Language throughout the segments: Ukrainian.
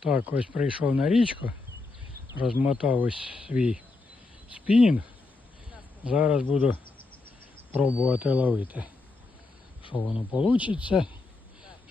Так, ось прийшов на річку, розмотав ось свій спінінг. Зараз буду пробувати ловити. Що воно вийде.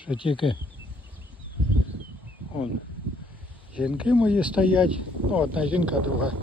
Що тільки он, жінки мої стоять. Ну, одна жінка, друга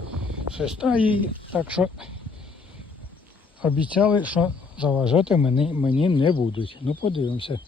сестра її. Так що обіцяли, що заважати мені, мені не будуть. Ну подивимося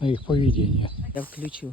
на їх поведіння. Я включу.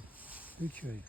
Включай.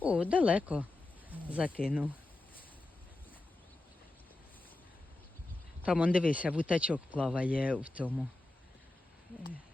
О, далеко закинув. Там он дивися, вутачок плаває в цьому.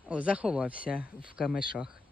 О, заховався в камешах.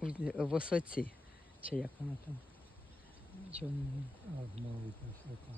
В- осоці. Чи як воно там? Чому? От малий красота.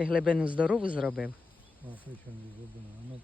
Ти глибину здорову зробив? А при чому не забула? Ну,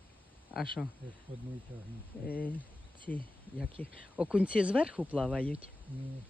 А що? ж тягнеться. Е, ці, як їх? Окунці зверху плавають? Ні,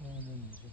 не може.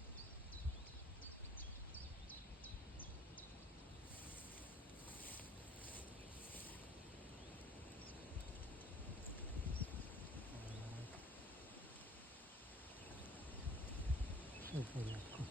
Все в порядку.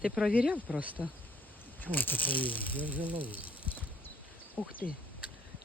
Ти провіряв просто? Чого ти проїв? Я вже ловив. Ух ти.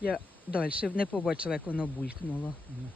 Я далі не побачила, як воно булькнуло. Ну,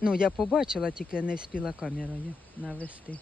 Ну, я побачила, тільки не встигла камерою навести.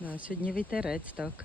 Да, сьогодні вітерець так.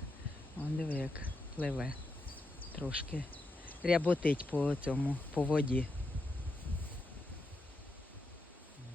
Вон диви, як пливе трошки. Ряботить по цьому, по воді.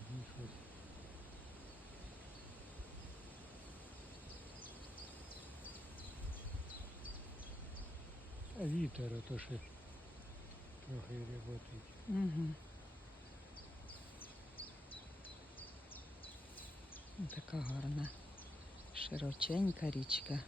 ну, щось. А вітер, то ще трохи ряботить. Угу. Така гарна, широченька річка.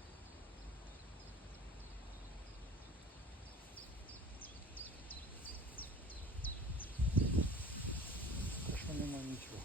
Що нема нічого.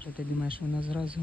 Що ти думаєш, воно зразу?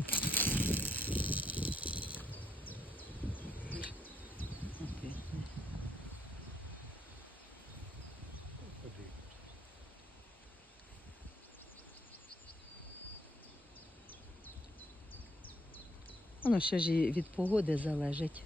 Воно ще ж і від погоди залежить.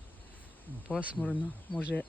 Пасмурно. Може,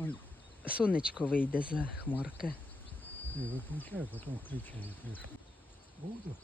он, сонечко вийде за хмарки. Ти виключай, потім включай, якщо. Буду.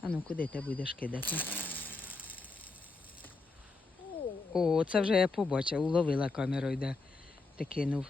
А ну куди ти будеш кидати? О, це вже я побачила, уловила камерою, де ти кинув,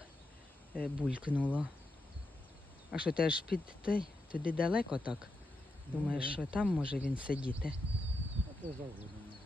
е, булькнуло. А що ти аж під той, туди далеко так? Думаєш, Ну, що там може він сидіти? А то завгодно може.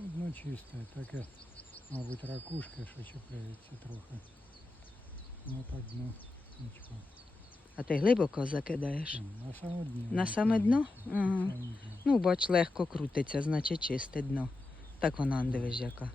Ну, дно чисте, таке, мабуть, ракушка, що чіпляється трохи. Ну так дно, нічого. А ти глибоко закидаєш? На саме дні. На саме дно? Ага. Ну, бач, легко крутиться, значить чисте дно. Так вона дивиш, яка.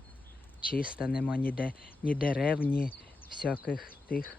Чиста, нема ніде, ні дерев, ні всяких тих.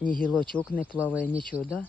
Ні гілочок не плаває, нічого, да?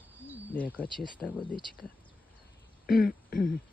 Яка чиста водичка.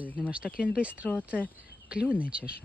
Що думаєш, так він швидко це клюне чи що?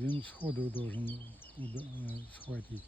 Він сходу должен е, схватити.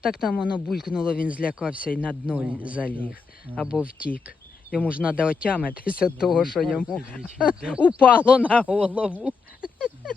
Так там воно булькнуло, він злякався і на дно Ага, заліг. Ага. або втік. Йому ж треба отямитися від Да, того, що йому упало на голову. Ага.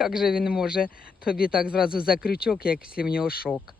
Як же він може тобі так зразу за крючок, якщо в нього шок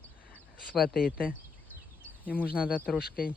схватити? Йому ж треба трошки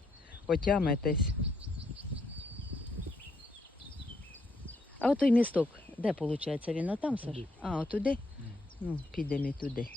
отямитись. А отой місток, де виходить? Він отам, Саш? А, отуди? Ну, підемо і туди.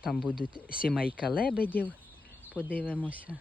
Там будуть сімейка лебедів, подивимося.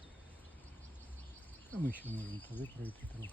А ми ще можемо туди пройти трохи.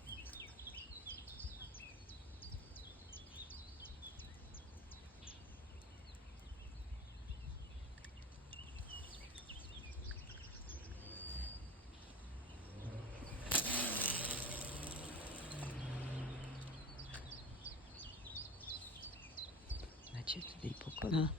Значить, туди й покона.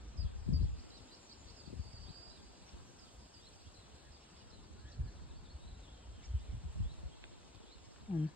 Он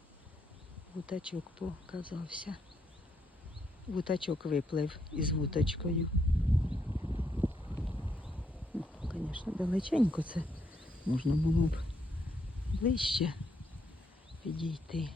вутачок показався. Вутачок виплив із вуточкою. Ну, Звісно, далеченько це можна було б ближче підійти.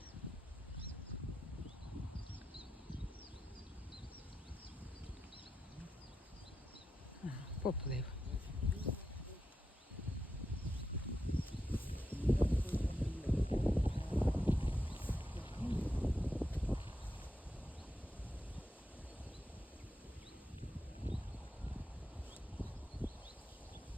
Поплив.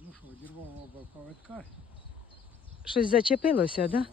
Ну що, одірвав оба поводка. Щось зачепилося, так? Да?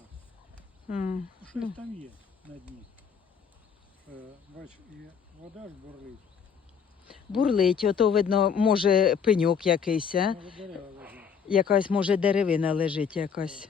Ну, щось Ну. там є на дні. Е, Бач, і вода ж бурлить. Бурлить, ото видно, може пеньок якийсь, а? Може дерева лежать. якась може деревина лежить якась.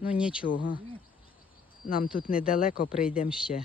Ну нічого, нам тут недалеко прийдемо ще.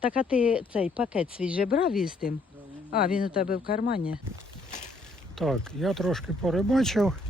Так а ти цей пакет свій же брав із тим? А, він у тебе в кармані. Так, я трошки порибачив,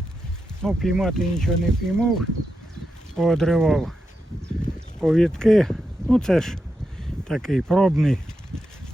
ну піймати нічого не піймав, поодривав повідки. Ну це ж такий пробний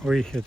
вихід.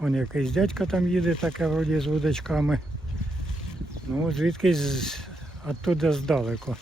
Вон якийсь дядько там їде, таке вроді з вудочками. Ну, звідкись з- оттуда здалеку.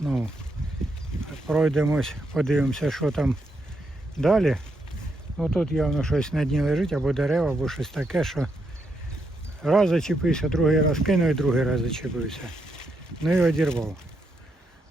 Ну, пройдемось, подивимося, що там далі. Ну тут явно щось на дні лежить, або дерева, або щось таке, що Раз зачепився, другий раз кинув і другий раз зачепився. Ну і одірвав.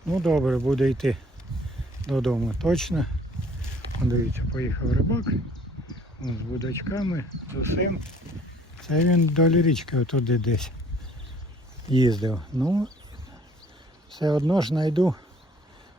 Ну добре, буде йти додому. Точно. Дивіться, поїхав рибак. З будочками, з усім. Це він долі річки отуди десь їздив. Ну, все одно ж знайду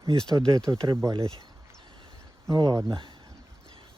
місто, де тут рибалять. Ну ладно.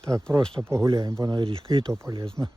Так, просто погуляємо по річці і то полезно.